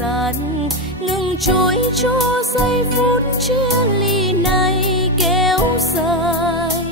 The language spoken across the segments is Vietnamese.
gian, ngừng trôi cho giây phút chia ly này kéo dài.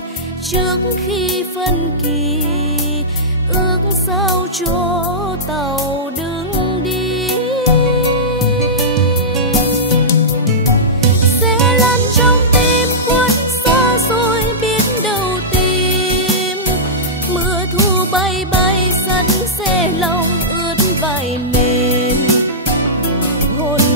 Trước khi phân kỳ, ước sao cho tàu đưa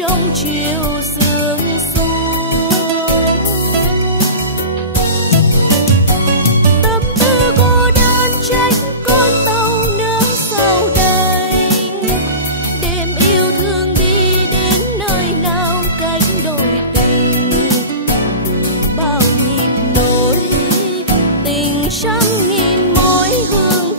trong chiều xưa.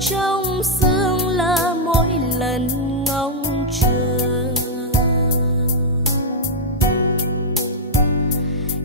Trong sương là mỗi lần ngóng chờ.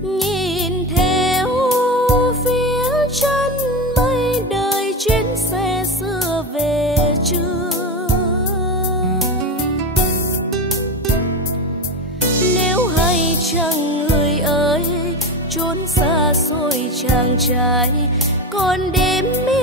Nhìn theo phía chân mây đời chuyến xe xưa về chưa nếu hay chăng người ơi, trốn xa xôi chàng trai, còn đêm mi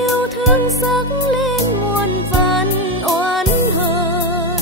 hương sắc lên muôn vàn oán hờn.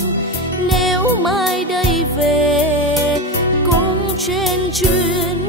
Nếu mai đây về cũng trên chuyến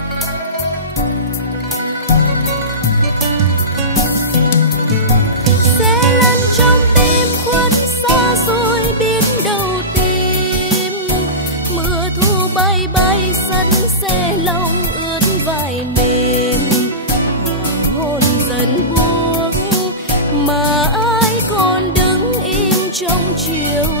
trong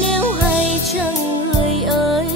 nếu hay chẳng người ơi,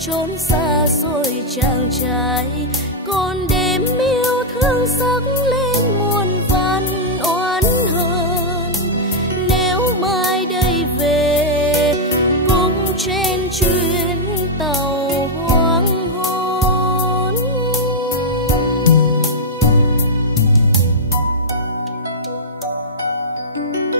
trốn xa rồi chàng trai, còn đêm yêu thương giấc mơ